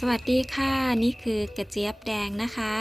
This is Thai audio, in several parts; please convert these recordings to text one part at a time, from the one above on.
สวัสดีค่ะ นี่คือกระเจี๊ยบแดงนะคะ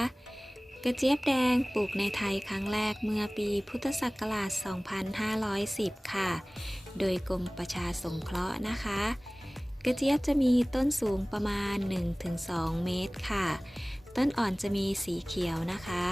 กระเจี๊ยบแดงปลูกในไทยครั้งแรกเมื่อปีพุทธศักราช 2510 ค่ะ โดยกรมประชาสงเคราะห์นะคะ กระเจี๊ยบจะมีต้นสูงประมาณ 1-2 เมตรค่ะ ต้นอ่อนจะมีสีเขียวนะคะ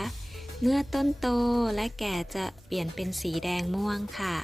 เมื่อต้นโตและแก่จะเปลี่ยนเป็นสีแดงม่วงค่ะ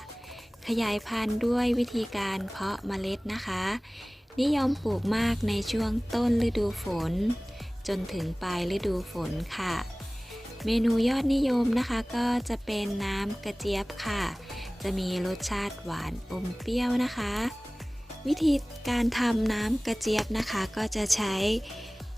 ขยายพันธุ์ด้วยวิธีการเพาะเมล็ดนะคะ นิยมปลูกมากในช่วงต้นฤดูฝน จนถึงปลายฤดูฝนค่ะ เมนูยอดนิยมนะคะก็จะเป็นน้ำกระเจี๊ยบค่ะ จะมีรสชาติหวานอมเปรี้ยวนะคะ วิธีการทำน้ำกระเจี๊ยบนะคะก็จะใช้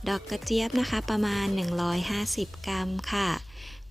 ดอกกระเจี๊ยบนะคะประมาณ 150 กรัมค่ะ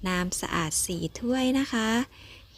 น้ำสะอาด 4 ถ้วยนะคะ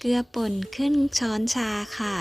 เกลือป่นขึ้นช้อนชาค่ะ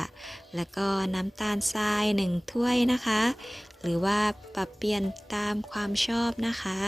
แล้วก็น้ำตาลทราย1ถ้วยนะคะ หรือว่าปรับเปลี่ยนตามความชอบนะคะ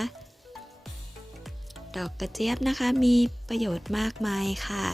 ดอกกระเจี๊ยบนะคะมีประโยชน์มากมายค่ะ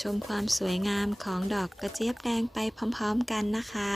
ชมความสวยงามของดอกกระเจี๊ยบแดงไปพร้อม ๆ กันนะคะ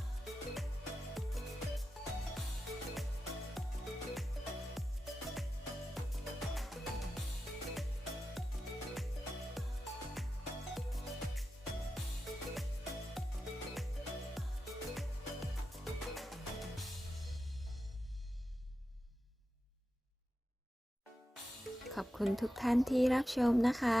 ขอบคุณทุกท่านที่รับชมนะคะ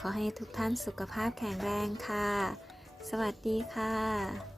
ขอให้ทุกท่านสุขภาพแข็งแรงค่ะ สวัสดีค่ะ